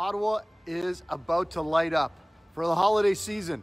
Ottawa is about to light up for the holiday season.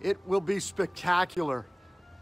It will be spectacular.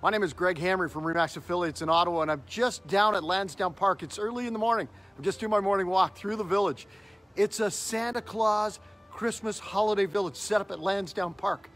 My name is Greg Hamre from Remax Affiliates in Ottawa, and I'm just down at Lansdowne Park. It's early in the morning. I'm just doing my morning walk through the village. It's a Santa Claus Christmas holiday village set up at Lansdowne Park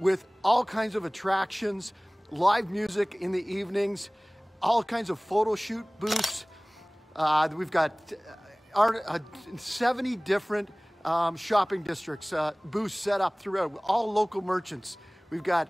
with all kinds of attractions, live music in the evenings, all kinds of photo shoot booths. Uh, we've got uh, uh, 70 different um, shopping districts, uh, booths set up throughout, all local merchants. We've got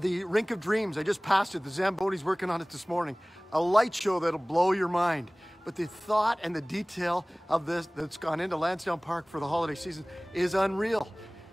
the Rink of Dreams. I just passed it. The Zamboni's working on it this morning. A light show that'll blow your mind. But the thought and the detail of this that's gone into Lansdowne Park for the holiday season is unreal.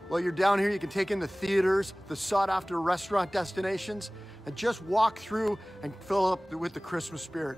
While you're down here, you can take in the theaters, the sought after restaurant destinations, and just walk through and fill up with the Christmas spirit.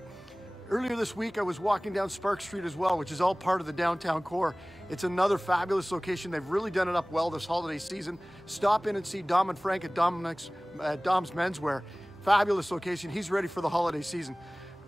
Earlier this week, I was walking down Spark Street as well, which is all part of the downtown core. It's another fabulous location. They've really done it up well this holiday season. Stop in and see Dom and Frank at Dominic's, uh, Dom's Menswear. Fabulous location. He's ready for the holiday season.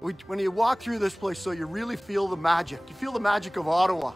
We, when you walk through this place, so you really feel the magic. You feel the magic of Ottawa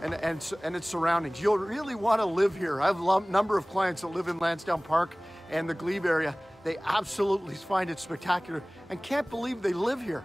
and, and, and its surroundings. You'll really want to live here. I have a number of clients that live in Lansdowne Park and the Glebe area. They absolutely find it spectacular and can't believe they live here.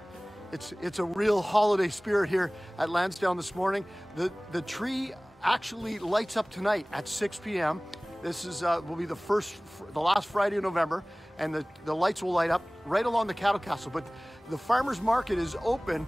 It's, it's a real holiday spirit here at Lansdowne this morning. The, the tree actually lights up tonight at 6 p.m. This is uh, will be the first, the last Friday of November, and the, the lights will light up right along the cattle castle. But the farmers market is open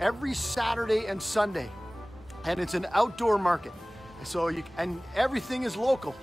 every Saturday and Sunday, and it's an outdoor market. So you and everything is local.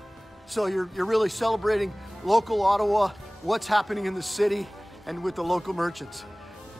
So you're you're really celebrating local Ottawa, what's happening in the city, and with the local merchants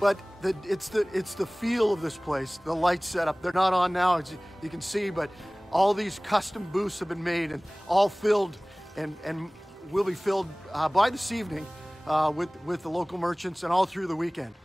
but the, it's the it's the feel of this place. The lights set up. They're not on now, as you can see, but all these custom booths have been made and all filled, and and will be filled uh, by this evening uh, with with the local merchants and all through the weekend.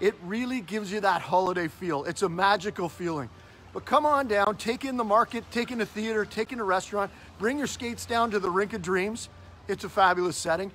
It really gives you that holiday feel. It's a magical feeling. But come on down, take in the market, take in a theater, take in a restaurant, bring your skates down to the Rink of Dreams. It's a fabulous setting.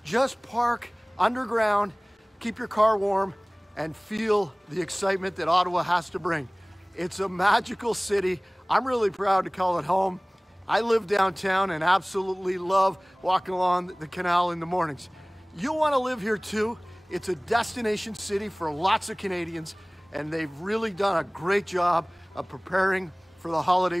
Just park underground, keep your car warm, and feel the excitement that Ottawa has to bring. It's a magical city. I'm really proud to call it home. I live downtown and absolutely love walking along the canal in the mornings. You'll want to live here too. It's a destination city for lots of Canadians, and they've really done a great job of preparing for the holiday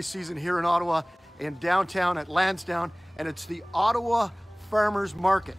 season here in Ottawa and downtown at Lansdowne. And it's the Ottawa Farmers Market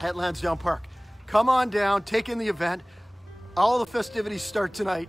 at Lansdowne Park. Come on down, take in the event. All the festivities start tonight,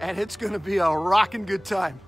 and it's going to be a rocking good time.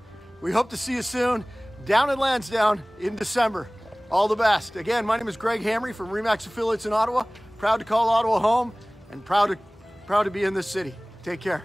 We hope to see you soon down in Lansdowne in December. All the best. Again, my name is Greg Hamre from Remax Affiliates in Ottawa. Proud to call Ottawa home and proud to, proud to be in this city. Take care.